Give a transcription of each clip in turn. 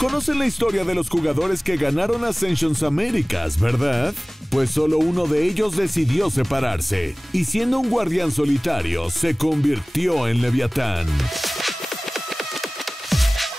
Conocen la historia de los jugadores que ganaron Ascensions Américas, ¿verdad? Pues solo uno de ellos decidió separarse, y siendo un guardián solitario, se convirtió en Leviatán.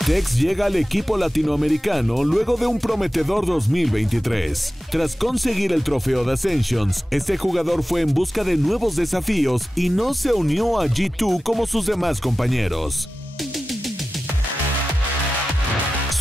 Tex llega al equipo latinoamericano luego de un prometedor 2023. Tras conseguir el trofeo de Ascensions, este jugador fue en busca de nuevos desafíos y no se unió a G2 como sus demás compañeros.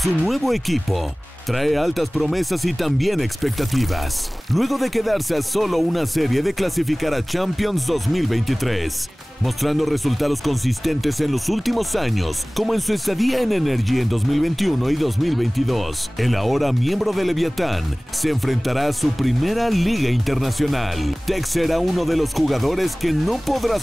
Su nuevo equipo trae altas promesas y también expectativas. Luego de quedarse a solo una serie de clasificar a Champions 2023, mostrando resultados consistentes en los últimos años, como en su estadía en Energy en 2021 y 2022. El ahora miembro de Leviatán se enfrentará a su primera liga internacional. Tex será uno de los jugadores que no podrás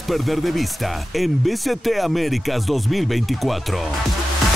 perder de vista en BCT Américas 2024.